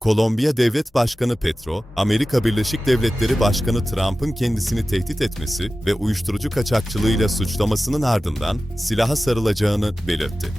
Kolombiya Devlet Başkanı Petro, Amerika Birleşik Devletleri Başkanı Trump'ın kendisini tehdit etmesi ve uyuşturucu kaçakçılığıyla suçlamasının ardından silaha sarılacağını belirtti.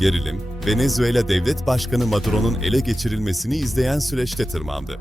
Gerilim, Venezuela Devlet Başkanı Maduro'nun ele geçirilmesini izleyen süreçte tırmandı.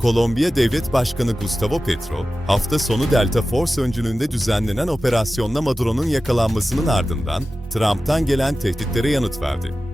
Kolombiya Devlet Başkanı Gustavo Petro, hafta sonu Delta Force öncülüğünde düzenlenen operasyonla Maduro'nun yakalanmasının ardından Trump'tan gelen tehditlere yanıt verdi.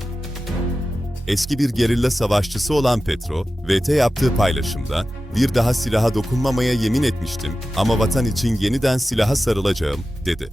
Eski bir gerilla savaşçısı olan Petro, VT yaptığı paylaşımda, bir daha silaha dokunmamaya yemin etmiştim ama vatan için yeniden silaha sarılacağım, dedi.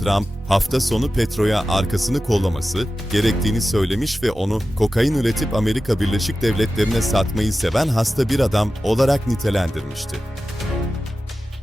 Trump, hafta sonu Petro'ya arkasını kollaması gerektiğini söylemiş ve onu kokain üretip Amerika Birleşik Devletleri'ne satmayı seven hasta bir adam olarak nitelendirmişti.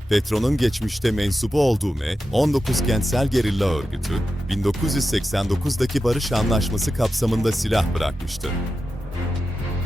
Petro'nun geçmişte mensubu olduğu M-19 Kentsel Gerilla Örgütü, 1989'daki barış anlaşması kapsamında silah bırakmıştı.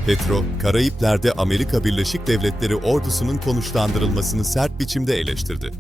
Petro, Karayipler'de Amerika Birleşik Devletleri ordusunun konuşlandırılmasını sert biçimde eleştirdi.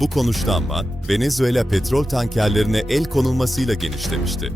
Bu konuşlanma, Venezuela petrol tankerlerine el konulmasıyla genişlemişti.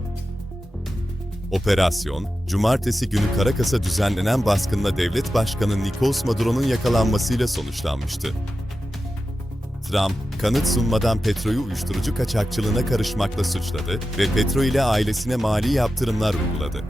Operasyon, cumartesi günü Caracas'a düzenlenen baskınla devlet başkanı Nicolas Maduro'nun yakalanmasıyla sonuçlanmıştı. Trump, kanıt sunmadan Petro'yu uyuşturucu kaçakçılığına karışmakla suçladı ve Petro ile ailesine mali yaptırımlar uyguladı.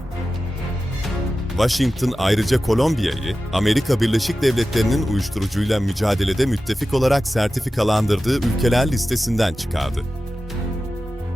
Washington ayrıca Kolombiya'yı, Amerika Birleşik Devletleri'nin uyuşturucuyla mücadelede müttefik olarak sertifikalandırdığı ülkeler listesinden çıkardı.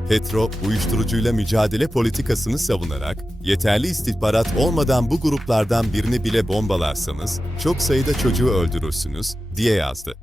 Petro, uyuşturucuyla mücadele politikasını savunarak, yeterli istihbarat olmadan bu gruplardan birini bile bombalarsanız, çok sayıda çocuğu öldürürsünüz, diye yazdı.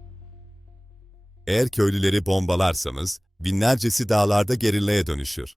Eğer köylüleri bombalarsanız, binlercesi dağlarda gerillaya dönüşür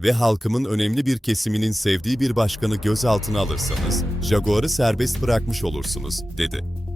ve halkımın önemli bir kesiminin sevdiği bir başkanı gözaltına alırsanız, Jaguar'ı serbest bırakmış olursunuz, dedi.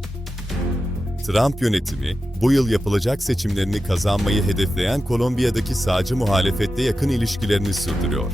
Trump yönetimi, bu yıl yapılacak seçimlerini kazanmayı hedefleyen Kolombiya'daki sağcı muhalefette yakın ilişkilerini sürdürüyor.